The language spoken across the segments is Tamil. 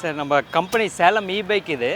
சார் நம்ம கம்பெனி சேலம் இ பைக் இது.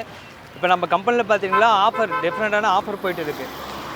இப்போ நம்ம கம்பெனியில் பார்த்தீங்கன்னா ஆஃபர் டிஃப்ரெண்ட்டான ஆஃபர் போயிட்டு இருக்கு.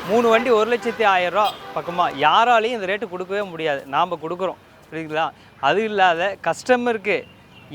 மூணு வண்டி ஒரு லட்சத்தி ஆயிரரூவா பக்கமாக யாராலையும் இந்த ரேட்டு கொடுக்கவே முடியாது. நாம் கொடுக்குறோம். புரியுதுங்களா? அது இல்லாத கஸ்டமருக்கு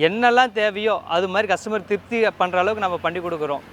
என்னெல்லாம் தேவையோ அது மாதிரி கஸ்டமர் திருப்தி பண்ணுற அளவுக்கு நம்ம பண்ணி கொடுக்குறோம்.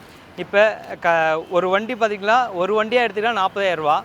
இப்போ க ஒரு வண்டி பார்த்திங்கன்னா ஒரு வண்டியாக எடுத்துக்கிட்டால் நாற்பதாயிரம் ரூபா.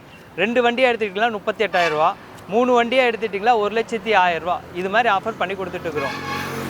ரெண்டு வண்டியாக எடுத்துக்கிட்டிங்கன்னா முப்பத்தி எட்டாயிரரூவா மூணு வண்டியாக எடுத்துட்டிங்களா ஒரு லட்சத்தி ஆயிரரூவா இது மாதிரி ஆஃபர் பண்ணி கொடுத்துட்ருக்குறோம்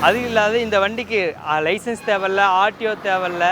அது இல்லாத இந்த வண்டிக்கு லைசன்ஸ் தேவையில்ல ஆர்டிஓ தேவையில்ல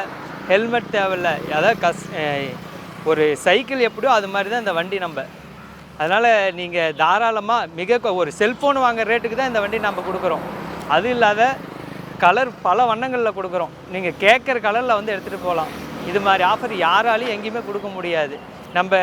ஹெல்மெட் தேவையில்ல அதாவது கஸ் ஒரு சைக்கிள் எப்படியோ அது மாதிரி தான் இந்த வண்டி நம்ம. அதனால் நீங்கள் தாராளமாக மிக ஒரு செல்ஃபோன் வாங்குற ரேட்டுக்கு தான் இந்த வண்டி நம்ம கொடுக்குறோம். அது இல்லாத கலர் பல வண்ணங்களில் கொடுக்குறோம். நீங்கள் கேட்குற கலரில் வந்து எடுத்துகிட்டு போகலாம். இது மாதிரி ஆஃபர் யாராலையும் எங்கேயுமே கொடுக்க முடியாது. நம்ம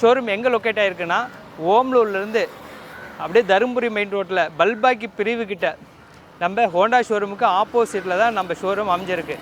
ஷோரூம் எங்கே லொக்கேட் ஆகிருக்குன்னா ஓம்லூர்லேருந்து அப்படியே தருமபுரி மெயின் ரோட்டில் பல்பாக்கி பிரிவுக்கிட்ட நம்ம ஹோண்டா ஷோரூமுக்கு ஆப்போசிட்டில் தான் நம்ம ஷோரூம் அமைஞ்சிருக்கு.